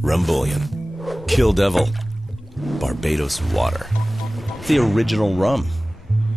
Rum Bullion. Kill Devil. Barbados Water. The original rum.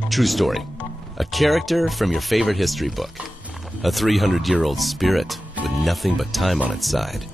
True story. A character from your favorite history book. A 300 year old spirit with nothing but time on its side.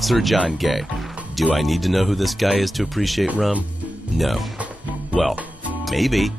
Sir John Gay. Do I need to know who this guy is to appreciate rum? No. Well, maybe.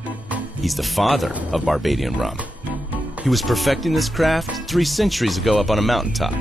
He's the father of Barbadian rum. He was perfecting this craft three centuries ago up on a mountaintop.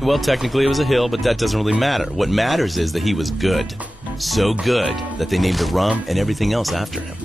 Well, technically it was a hill, but that doesn't really matter. What matters is that he was good. So good that they named the rum and everything else after him.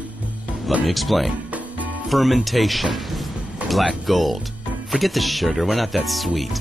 Let me explain. Fermentation. Black gold. Forget the sugar, we're not that sweet.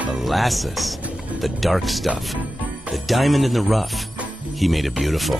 Molasses. The dark stuff. The diamond in the rough. He made it beautiful.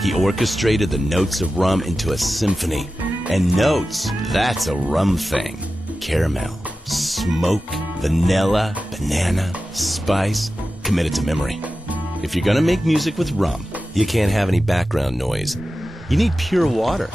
He orchestrated the notes of rum into a symphony. And notes, that's a rum thing. Caramel, smoke, vanilla, banana, spice, committed to memory. If you're gonna make music with rum, you can't have any background noise. You need pure water,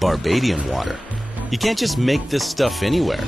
Barbadian water. You can't just make this stuff anywhere.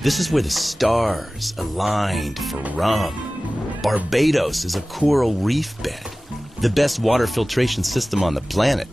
This is where the stars aligned for rum. Barbados is a coral reef bed, the best water filtration system on the planet.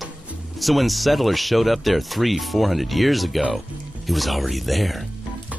So when settlers showed up there three, four hundred years ago, it was already there,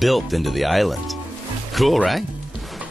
built into the island. Cool, right?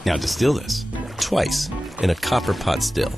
Now distill this twice in a copper pot still.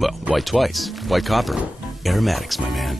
Well, why twice? Why copper? Aromatics, my man.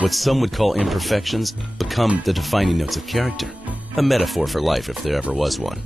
What some would call imperfections become the defining notes of character. A metaphor for life if there ever was one.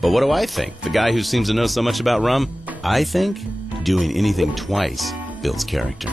But what do I think? The guy who seems to know so much about rum? I think doing anything twice builds character.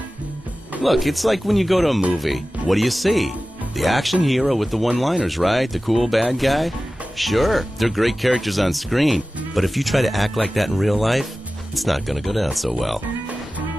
Look, it's like when you go to a movie. What do you see? The action hero with the one liners, right? The cool bad guy? Sure, they're great characters on screen, but if you try to act like that in real life, it's not going to go down so well.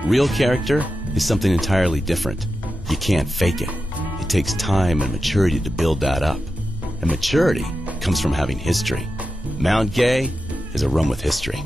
Real character is something entirely different. You can't fake it. It takes time and maturity to build that up. And maturity comes from having history. Mount Gay is a rum with history.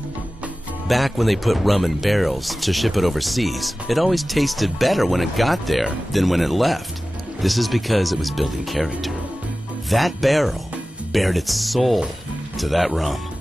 Back when they put rum in barrels to ship it overseas, it always tasted better when it got there than when it left. This is because it was building character. That barrel bared its soul to that rum.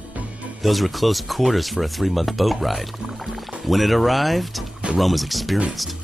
Those were close quarters for a three month boat ride. When it arrived, the rum was experienced,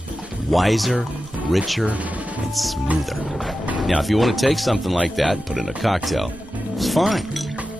wiser, richer, and smoother. Now, if you want to take something like that and put it in a cocktail, it's fine.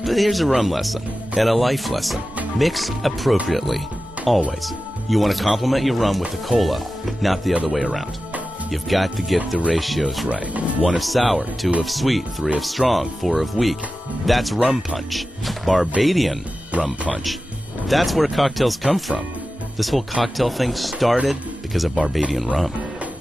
But here's a rum lesson and a life lesson. Mix appropriately. Always. You want to complement your rum with the cola, not the other way around. You've got to get the ratios right. One of sour, two of sweet, three of strong, four of weak. That's rum punch. Barbadian rum punch. That's where cocktails come from. This whole cocktail thing started because of Barbadian rum.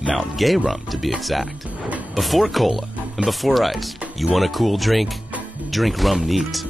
Mount Gay rum, to be exact. Before cola and before ice, you want a cool drink? Drink rum neat.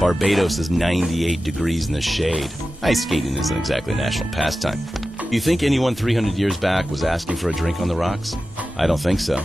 Barbados is 98 degrees in the shade. Ice skating isn't exactly a national pastime. You think anyone 300 years back was asking for a drink on the rocks? I don't think so.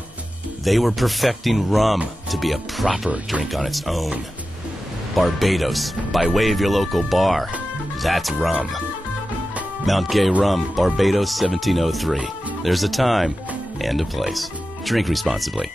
They were perfecting rum to be a proper drink on its own. Barbados, by way of your local bar. That's rum. Mount Gay Rum, Barbados 1703. There's a time and a place. Drink responsibly.